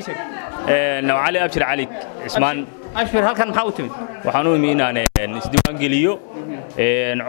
cali abshir cali cismaan halkan maxaa u timid? Waxaan u imi inaan isdiiwaan geliyo.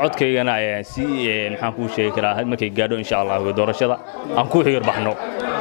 Codkaygana si maxaan kuu sheegi karaa markay gaadho insha allah doorashada. Aan ku xigar baxno.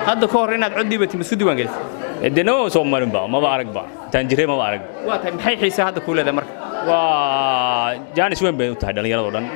Hadda ka hor inaad cod dhiibatid ma isku diiwaan gelisay dee nama soo marinba maba aragba taan jirre maba arag. Waa tahay maxay xiisaa hadda kuu leedahay marka? Waa jaanis weyn bay u tahay dhallinyarado dhan.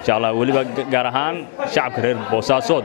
Insha allah weliba gaar ahaan shacabka reer boosaasood.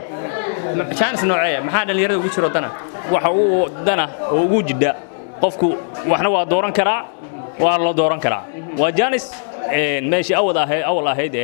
Jaanis nooceeya maxaa dhallinyarada ugu jiro dana waxa uu dana oo ugu jidha qofku waxna waa dooran karaa waa la dooran karaa. Waa jaanis meeshii awal ahayd awal ahayd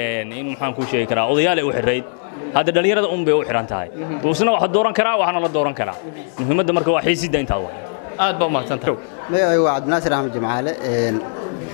in maxaan kuu sheegi karaa odayaal ay u xirayd hadda dhallinyarada un bay u xiran tahay. Isna waxa dooran karaa waxna la dooran karaa. Muhiimadda marka waa xiisidda intaa waay aad baa u mahadsantahay magacaygu waa cabdinaasir axmed jimcaale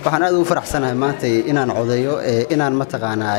waxaan aad ugu faraxsanahay maanta inaan codeeyo inaan mataqaanaa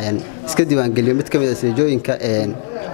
iska diiwaangeliyo mid ka mid a seejooyinka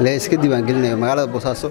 la iska diiwaangelinayo magaalada boosaaso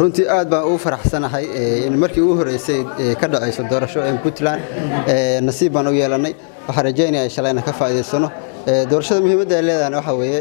runtii aad baan ugu faraxsanahay in markii ugu horreysay ka dhacayso doorasho puntland nasiib baan u yeelannay waxaan rajaynaya shalayna ka faa'iidaysano doorashada muhiimadda ay leedahay waxaa weeye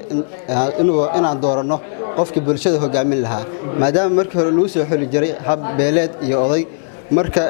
inaan dooranno qofkii bulshada hogaamin lahaa. Maadaama markii hore lagu soo xoli jiray hab beeleed iyo oday marka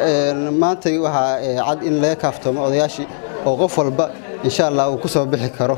maanta waxaa cad in laga kaaftoomo odayaashii oo qof walba insha allah uu ku soo bixi karo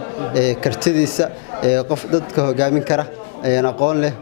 kartidiisa qof dadka hogaamin kara aqoon leh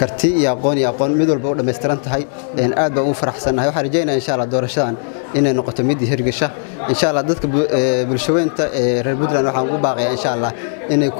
karti iyo aqoon iyo aqoon mid walba u dhammaystiran tahay aad baan ugu faraxsannahay. Waxaan rajaynaya insha allah doorashadan inay noqoto mid hirgasha. Insha allah dadka bulshaweynta reer puntland waxaan ugu baaqaya insha allah inay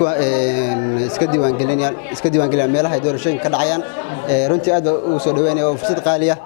iska diiwaangelinayaan iska diiwaangeliyaan meelaha ay doorashooyinka ka dhacayaan. Runtii aad baan ugu soo dhaweynaya oo fursad qaali ah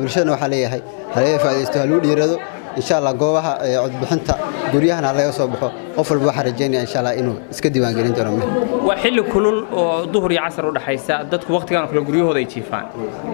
bulshadana waxaa leeyahay halaga faa'iidaysto ha lagu dhiirado insha allah goobaha codbixinta guryahana laga soo baxo. Qof walba waxaan rajaynaya insha allah inuu iska diiwaangelin doono. Waa xilli kulul oo duhur iyo casar u dhaxaysa dadku wakhtigan oo kale guryahooda ay jiifaan.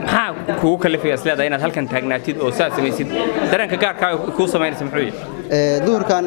Maxaa kugu kalifaya isleedahay inaad halkan taagnaatid oo saa samaysid? Dareenka gaarkaa kuu samaynaysa muxuu yahay duhurkan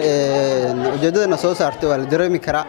ujeeddadana soo saartay waa la dareemi karaa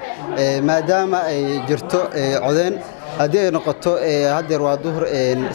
maadaama ay jirto codeen haddii ay noqoto haddeer waa duhur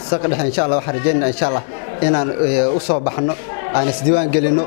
saq dhexe insha allah waxaan rajaynaya insha allah inaan u soo baxno aan isdiiwaan gelinno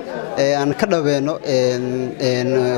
aan ka dhaweyno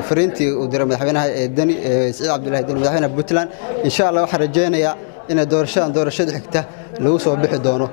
fariintii uu diray madaxweynaha deni siciid cabdullahi deni madaxweynaha puntland. Insha allah waxaan rajaynayaa inay doorashadan doorashada xigta lagu soo bixi doono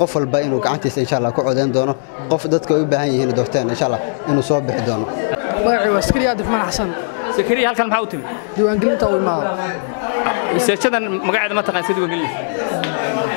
qof walba inuu gacantiisa insha allah ku codeyn doono qof dadka ay u baahan yihiin doorteen insha allah inuu soo bixi doono. Magacii waa askari aadif manax xasan sakariya halkan maxaa u timid? Diiwaangelinta u imaado seejadan magaceeda ma taqaan sida diiwaangelinaysa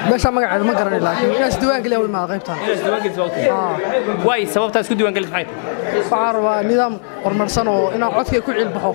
meesha magaceeda ma garanay laakiin inaas diiwaangeliya u imaado qaybtan inaad isdiiwaangelisa waa u timid. Waay sababtaa isku diiwaangelis maxay tahay waxaan rabaa nidaam horumarsan oo inaan codkay ku ciilbaxo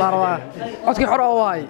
baa rabaa codkii xor oo waay.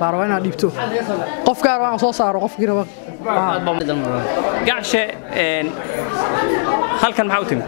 Baa rabaa inaan dhiibto. Qof gaar aan soo saaro qofkii raba. Gacshe halkan maxaa u timid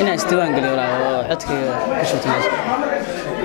inaan isdiiwaan geliyo oo codkayga ku shubto meesha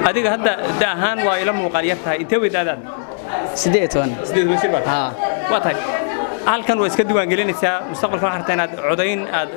adiga hadda da ahaan waa ila muuqaal yar tahay intee weyd aadaad siddeed iyo toban sideed wisir baad haa waa tahay halkan waa iska diiwaangelinaysaa mustaqbalka waxaa rabtaa inaad codayn aad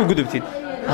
u gudubtid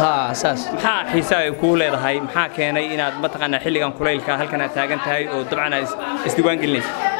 haa saas maxaa xiise ay kuu leedahay maxaa keenay inaad mataqaanaa xilligan kulaylka halkan aad taagan tahay oo dabcan aad isdiiwaangelinaysa waxa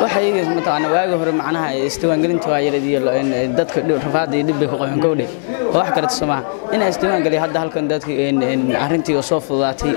iyaga mataqaana waagi hore macnaha isdiiwaangelinta waa yarad iyo dadka rafaada iyo dhibbay ku qoyan gowdhe oo wax kaleto soo maaha inaan isdiiwaan geliyo hadda halkan dadka arrintii oo soo fududaatay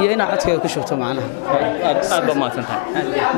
iyo inaan codkayga ku shubto macnaha. Aad baa mahadsan tahay.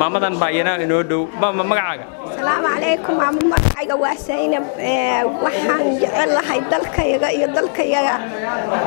Maamadan baa iyana inoo dhow. Maama magacaaga? Asalaamu calaykum maamo magacayga waa saynab waxaan jecel lahay dalkayaga iyo dalkayaga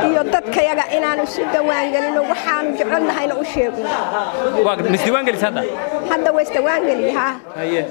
iyo dadkayaga inaan isu dawaangelino waxaanu jecelnahayna u sheegno waa misdiiwaangelis hadda hadda waa isdawaangeliya haa haye.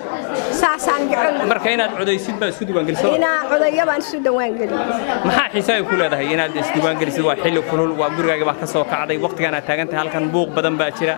Saasaan jecelnahay marka inaad codaysid baa isku diiwaangelisay inaan codaya baan isu dawaangeliyo maxaa xiise ay ku leedahay inaad isdiiwaangelisid waa xilli kulul waa gurigaaga baa ka soo kacday waqtigaan aad taagan tahay halkan buuq badan baa jira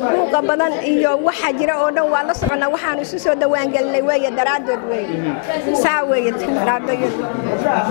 buuqa badan iyo waxa jira oo dhan waa la soconnaa waxaanu isu soo dawaangelinay weeye daraaddood weeye saa weeye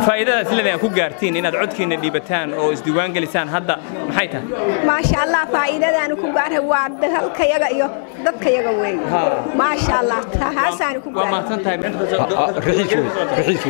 faa'iidadaas leedahay aad ku gaartiin inaad codkiina dhiibataan oo isdiiwaangelisaan hadda. Maxay tahay? Maasha allah faa'iidadaanu ku gaaray waa dalkayaga iyo dadkayaga weeye maasha allah taasaanu ku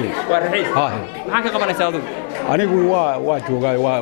maxaa ka qabanaysaa adigu anigu waa waa joogaa waa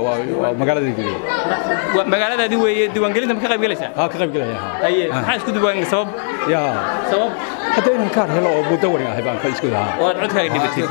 Waa magaaladaadii weeye diiwaangelinta ma ka qayb galaysaa haa ka qayb galaya haa haye maxaa isku diiwaangelin sabab yaa sabab hadda inaan kaar helo oo muddo wari ahay baan ka isku lahaa oo aad codkaaga dhibatid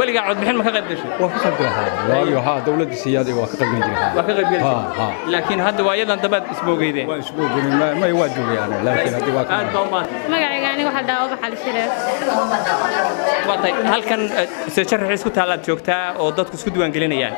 weligaa codbixin ma ka qayb gashay waa ka qayb galahaa waayo haa dowladda siyaada waa ka qayb geli jiray waa ka qayb haa galaysa haa laakiin hadda waayadan dambe aad ismoogeydeen waa isku ogeyn may waa joogayaan laakiin hadda waa ka aad baa u mahad magacayga aniga waxaa dhaha ubax ali shireef waa tahay halkan sejaraxiis ku taalaad joogtaa oo dadku isku diiwaangelinayaan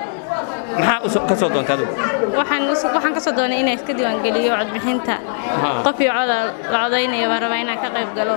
maxaa ka soo doontay adigu? Waxaan ka soo doonay inaan iska diiwaangeliyo codbixinta qof iyo coda la codaynayo baan rabaa inaan ka qayb galo.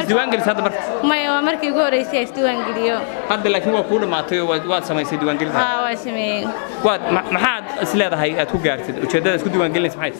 Isdiiwaangelisa hadda marka. maya waa markii ugu horreysay aan isdiiwaangeliyo hadda laakiin waa kuu dhammaatay oo waad samaysay diiwaangelinta. Haa waa sameeyey. Waad ma- maxaad is leedahay aad ku gaartid? Ujeeddada isku diiwaangelinaysa maxay?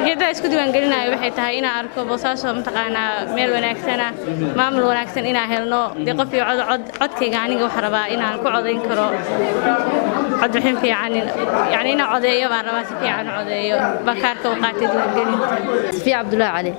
Ujeeddada isku diiwaangelinayo waxay tahay inaan arko boosaaso mataqaanaa meel wanaagsana maamul wanaagsan inaan helno. Dee qof iyo cod cod codkayga aniga waxaa rabaa inaan ku codayn karo codbixin fiican yani inaan codeeyo baan rabaa si fiican u codeeyo. Bakaarka u qaatay diiwaangelinta safiya cabdullaahi cali.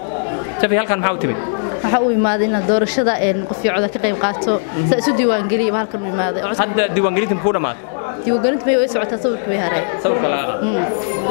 Shafi halkan maxaa u timid? Waxaa u imaaday inaan doorashada qofkii coda ka qayb qaato. Saa isu diiwaangeliya baa halkan u imaaday. Hadda diiwaangelinta muxuu dhammaatay diiwaangelinta may way socotaa sawirka way haray. Sawirka laga qaado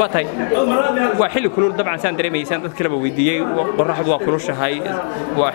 waa tahay waa xilli kulul dabcan saan dareemaysaan dad kaleba weydiiyey wa- qorraxdu waa kulushahay waa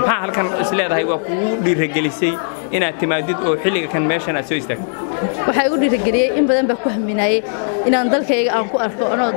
maxaa halkan is leedahay? Waa kugu dhiiragelisay inaad timaadid oo xilliga kan meeshan aad soo istaagtid waxaa igu dhiirigeliyey in badan baa ku haminayay inaan dalkayga aan ku arko anoo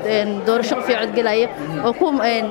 doorasho qof cod gelaya oo ku een,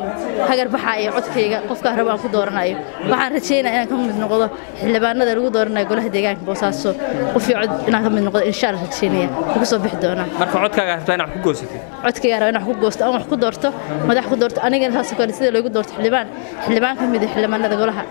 hagar baxaya codkayga qofkaa rabo aan ku dooranayo. Waxaan rajeynaya inaan ka mid noqdo xildhibaanada lagu dooranayo golaha deegaanka boosaaso. Qof iyo cod inaan ka mid noqdo insha allah rajeynaya ugu soo bixi doonaa. Marka codkaaga rabtaa inaad ku goosatid? Codkayga raba inaan ku goosto aan wax ku doorto madax ku doorto anigana saas oo kale sida loogu doorto xildhibaan? Xildhibaan ka mid ah xildhibaanada golaha.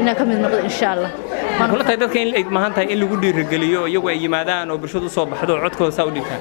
Inaan ka mid noqdo insha allah Kula tahay dadka in maahan tahay in lagu dhiirigeliyo iyagu ay yimaadaan oo bulshadu u soo baxdo oo codkooda saa u dhiibtaan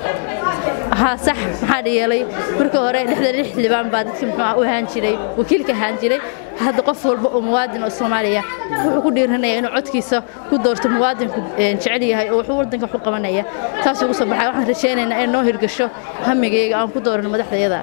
haa sax maxaa yeelay markii hore dhexdan lix xildhibaan baa dadkii muxuu u ahaan jiray wakiilka ahaan jiray. Hadda qof walba oo muwaadin oo Soomaaliya wuxuu ku dhiiranaya inuu codkiisa ku doorto muwaadinku een, jecel yahay oo wuxuu wadanka u qabanaya. Taas ugu soo baxay waxaan rajeynaynaa in noo hirgasho hamigayga aan ku doorano madaxdayada